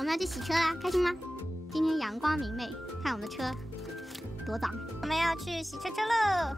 我们要去洗车啦，开心吗？今天阳光明媚，看我们的车多脏。我们要去洗车车喽。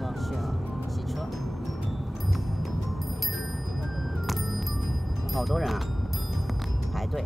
这是洗车，好多人啊，排队，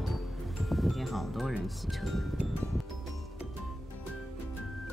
今天好多人洗车。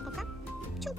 我看，啾。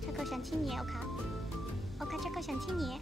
车口想亲你，我看，我看这个想亲你。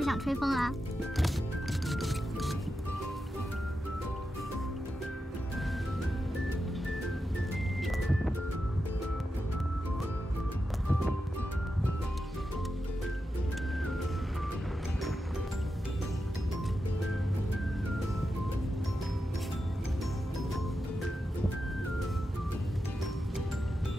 不想吹风啊？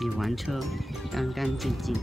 洗完车，干干净净，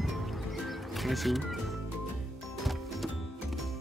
开心。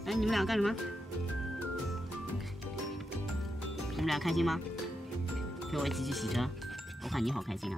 哎，你们俩干什么？你们俩开心吗？陪我一起去洗车，我看你好开心啊。